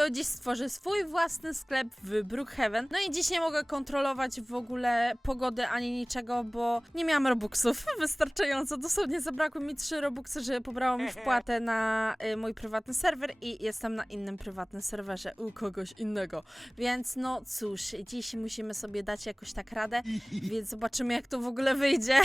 od dziś stworzę swój własny sklep w Brookhaven. No i dziś nie mogę kontrolować w ogóle pogody ani niczego, bo nie miałam robuxów wystarczająco. Dosłownie zabrakło mi trzy robuxy, żeby pobrało mi wpłatę na y, mój prywatny serwer i jestem na innym prywatnym serwerze u kogoś innego. Więc no cóż, dziś musimy sobie dać jakoś tak radę, więc zobaczymy jak to w ogóle wyjdzie,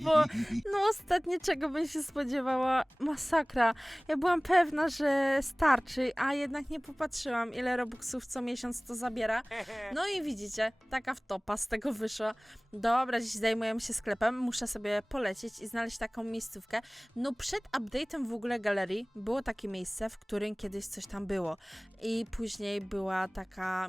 bo no ostatnie czego bym się spodziewała, masakra. Ja byłam pewna, że starczy, a jednak nie popatrzyłam ile robuxów co miesiąc to zabiera. No i widzicie, taka wtopa z tego wyszła. Dobra, dziś zajmujemy się sklepem, muszę sobie polecieć i znaleźć taką miejscówkę. No przed update'em w ogóle galerii było takie miejsce, w którym kiedyś coś tam było. I później była taka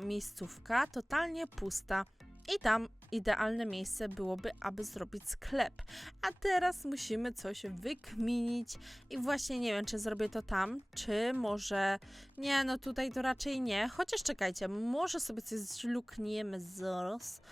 miejscówka totalnie pusta. I tam idealne miejsce byłoby, aby zrobić sklep. A teraz musimy coś wykminić i właśnie nie wiem, czy zrobię to tam, czy może... Nie, no tutaj to raczej nie. Chociaż czekajcie, może sobie coś zlukniemy zaraz,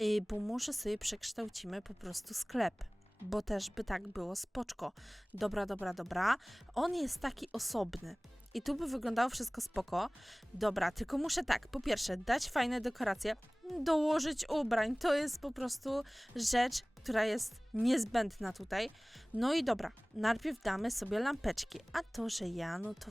y, bo może sobie przekształcimy po prostu sklep. Bo też by tak było spoczko. Dobra, dobra, dobra. On jest taki osobny. I tu by wyglądało wszystko spoko. Dobra, tylko muszę tak, po pierwsze, dać fajne dekoracje, dołożyć ubrań. To jest po prostu rzecz, która jest niezbędna tutaj. No i dobra, najpierw damy sobie lampeczki. A to, że ja, no to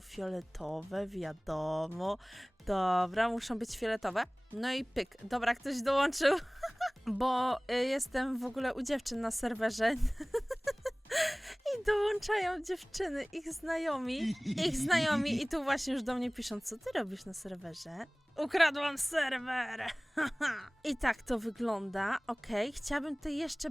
fioletowe, wiadomo. Dobra, muszą być fioletowe. No i pyk. Dobra, ktoś dołączył. Bo y, jestem w ogóle u dziewczyn na serwerze. I dołączają dziewczyny, ich znajomi. Ich znajomi i tu właśnie już do mnie piszą, co ty robisz na serwerze? Ukradłam serwer! I tak to wygląda. Okej, chciałabym to jeszcze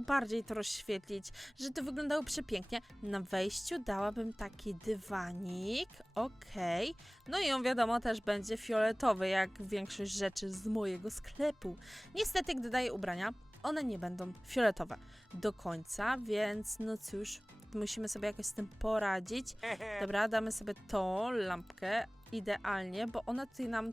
bardziej to rozświetlić, że to wyglądało przepięknie. Na wejściu dałabym taki dywanik. Okej. No i on wiadomo też będzie fioletowy, jak większość rzeczy z mojego sklepu. Niestety, gdy daję ubrania, one nie będą fioletowe do końca, więc no cóż, musimy sobie jakoś z tym poradzić. Dobra, damy sobie tą lampkę idealnie, bo ona tutaj nam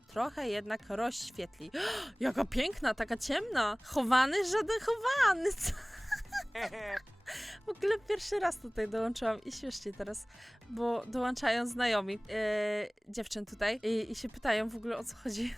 trochę jednak rozświetli. Jaka piękna, taka ciemna. Chowany? Żaden chowany. W ogóle pierwszy raz tutaj dołączyłam i śmiesznie teraz, bo dołączają znajomi e, dziewczyn tutaj i, i się pytają w ogóle o co chodzi.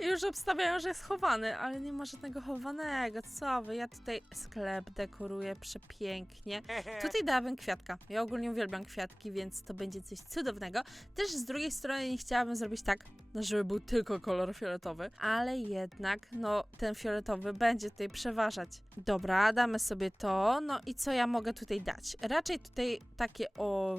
I już obstawiają, że jest chowany, ale nie ma żadnego chowanego. Co wy? Ja tutaj sklep dekoruję przepięknie. Tutaj dałabym kwiatka. Ja ogólnie uwielbiam kwiatki, więc to będzie coś cudownego. Też z drugiej strony nie chciałabym zrobić tak, no, żeby był tylko kolor fioletowy, ale jednak, no, ten fioletowy będzie tutaj przeważać. Dobra, damy sobie to. No i co ja mogę tutaj dać? Raczej tutaj takie o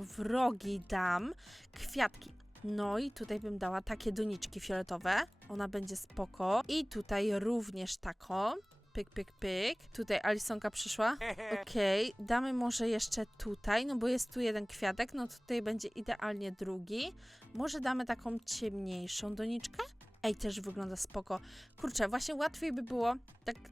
wrogi dam kwiatki. No i tutaj bym dała takie doniczki fioletowe. Ona będzie spoko. I tutaj również taką. Pyk, pyk, pyk. Tutaj Alisonka przyszła. Okej, damy może jeszcze tutaj, no bo jest tu jeden kwiatek, no tutaj będzie idealnie drugi. Może damy taką ciemniejszą doniczkę? Ej, też wygląda spoko. Kurczę, właśnie łatwiej by było, tak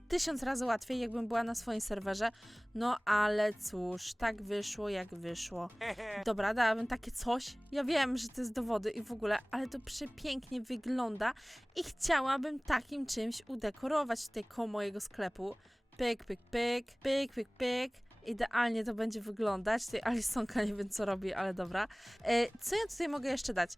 tysiąc razy łatwiej, jakbym była na swoim serwerze. No ale cóż, tak wyszło jak wyszło. Dobra, dałabym takie coś. Ja wiem, że to jest do wody i w ogóle, ale to przepięknie wygląda i chciałabym takim czymś udekorować tutaj koło mojego sklepu. Pyk, pyk, pyk, pyk, pyk, pyk. Idealnie to będzie wyglądać. Tutaj Alisonka nie wiem co robi, ale dobra. E, co ja tutaj mogę jeszcze dać?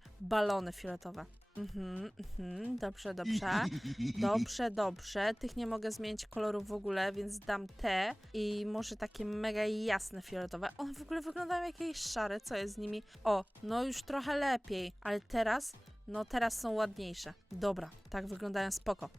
Balony fioletowe. Mhm, mhm, dobrze, dobrze. Dobrze, dobrze. Tych nie mogę zmienić kolorów w ogóle, więc dam te i może takie mega jasne fioletowe. One w ogóle wyglądają jakieś szare. Co jest z nimi? O, no już trochę lepiej, ale teraz, no teraz są ładniejsze. Dobra, tak wyglądają spoko.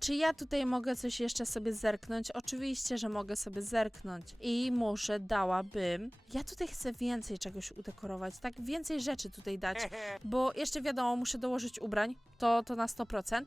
Czy ja tutaj mogę coś jeszcze sobie zerknąć? Oczywiście, że mogę sobie zerknąć. I może dałabym. Ja tutaj chcę więcej czegoś udekorować, tak? Więcej rzeczy tutaj dać. Bo jeszcze wiadomo, muszę dołożyć ubrań, to, to na 100%,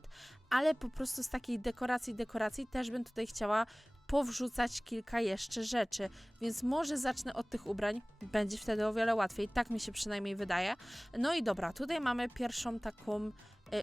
ale po prostu z takiej dekoracji, dekoracji też bym tutaj chciała powrzucać kilka jeszcze rzeczy. Więc może zacznę od tych ubrań, będzie wtedy o wiele łatwiej, tak mi się przynajmniej wydaje. No i dobra, tutaj mamy pierwszą taką y,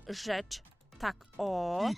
rzecz. Tak, o,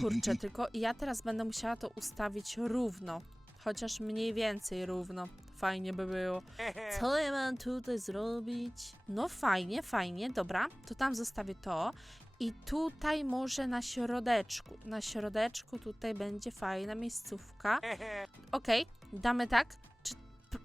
kurczę, tylko ja teraz będę musiała to ustawić równo. Chociaż mniej więcej równo. Fajnie by było. Co ja mam tutaj zrobić? No fajnie, fajnie, dobra. To tam zostawię to. I tutaj może na środeczku. Na środeczku tutaj będzie fajna miejscówka. Okej, damy tak. Czy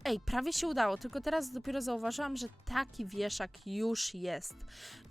Ej, prawie się udało, tylko teraz dopiero zauważyłam, że taki wieszak już jest.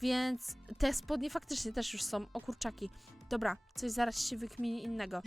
Więc te spodnie faktycznie też już są. O kurczaki. Dobra, coś zaraz się wykmieni innego.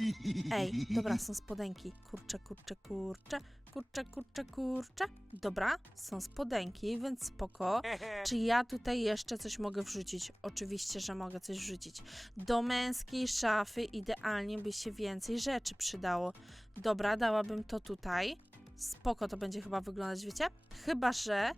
Ej, dobra, są spodenki. Kurczę, kurczę, kurczę. Kurczę, kurczę, kurczę. Dobra, są spodenki, więc spoko. Czy ja tutaj jeszcze coś mogę wrzucić? Oczywiście, że mogę coś wrzucić. Do męskiej szafy idealnie by się więcej rzeczy przydało. Dobra, dałabym to tutaj. Spoko to będzie chyba wyglądać, wiecie? Chyba, że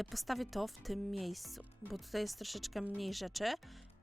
y, postawię to w tym miejscu, bo tutaj jest troszeczkę mniej rzeczy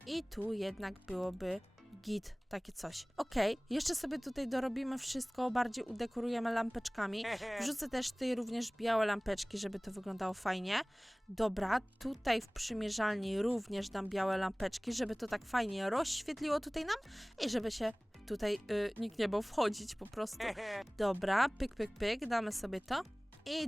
i tu jednak byłoby git, takie coś. Okej, jeszcze sobie tutaj dorobimy wszystko, bardziej udekorujemy lampeczkami. Wrzucę też tutaj również białe lampeczki, żeby to wyglądało fajnie. Dobra, tutaj w przymierzalni również dam białe lampeczki, żeby to tak fajnie rozświetliło tutaj nam i żeby się tutaj y, nikt nie bał wchodzić po prostu. Dobra, pyk, pyk, pyk, damy sobie to. I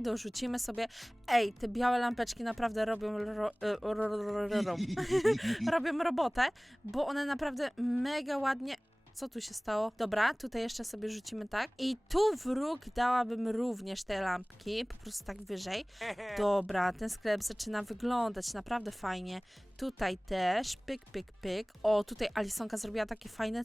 dorzucimy sobie. Ej, te białe lampeczki naprawdę robią, ro, ro, ro, ro, ro, ro, robią robotę, bo one naprawdę mega ładnie. Co tu się stało? Dobra, tutaj jeszcze sobie rzucimy tak. I tu w róg dałabym również te lampki, po prostu tak wyżej. Dobra, ten sklep zaczyna wyglądać naprawdę fajnie. Tutaj też, pyk, pyk, pyk. O, tutaj Alisonka zrobiła takie fajne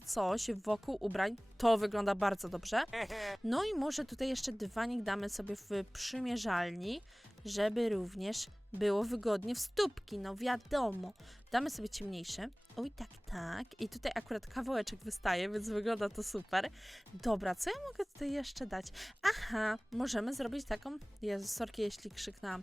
coś wokół ubrań. To wygląda bardzo dobrze. No i może tutaj jeszcze dywanik damy sobie w przymierzalni, żeby również było wygodnie w stópki, no wiadomo. Damy sobie ciemniejszy. Oj, tak, tak. I tutaj akurat kawałeczek wystaje, więc wygląda to super. Dobra, co ja mogę tutaj jeszcze dać? Aha, możemy zrobić taką... Jezu, sorki, jeśli krzyknęłam.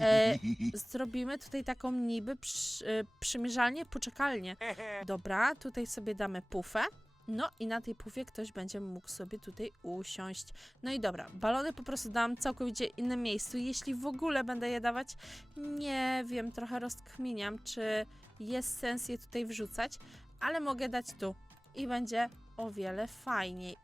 E, zrobimy tutaj taką niby przy, e, przymierzalnię, poczekalnię. Dobra, tutaj sobie damy pufę. No i na tej pufie ktoś będzie mógł sobie tutaj usiąść. No i dobra, balony po prostu dam całkowicie innym miejscu. Jeśli w ogóle będę je dawać, nie wiem, trochę rozkminiam, czy jest sens je tutaj wrzucać, ale mogę dać tu i będzie o wiele fajniej.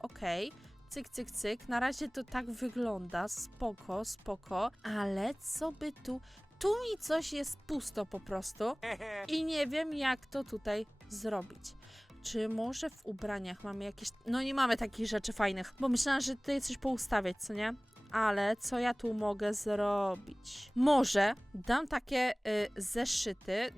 Okej. Cyk, cyk, cyk. Na razie to tak wygląda. Spoko, spoko. Ale co by tu... Tu mi coś jest pusto po prostu i nie wiem, jak to tutaj zrobić. Czy może w ubraniach mamy jakieś. No nie mamy takich rzeczy fajnych, bo myślałam, że tutaj coś poustawiać, co nie? Ale co ja tu mogę zrobić? Może dam takie y, zeszyty.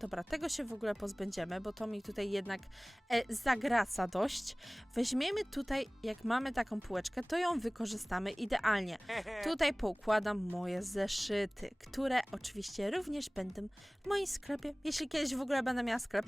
Dobra, tego się w ogóle pozbędziemy, bo to mi tutaj jednak e, zagraca dość. Weźmiemy tutaj, jak mamy taką półeczkę, to ją wykorzystamy idealnie. Tutaj poukładam moje zeszyty, które oczywiście również będą w moim sklepie, jeśli kiedyś w ogóle będę miała sklep.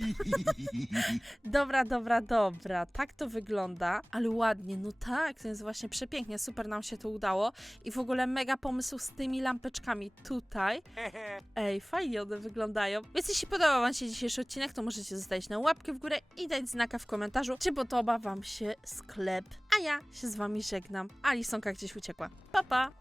dobra, dobra, dobra. Tak to wygląda, ale ładnie, no tak, to jest właśnie przepięknie, super nam się to udało i w ogóle mega pomysł z tymi lampeczkami tutaj. Ej, fajnie one wyglądają. Więc jeśli podobał wam się dzisiejszy odcinek, to możecie zostawić na łapkę w górę i dać znaka w komentarzu, czy podoba wam się sklep. A ja się z wami żegnam. Alisonka gdzieś uciekła. Pa, pa!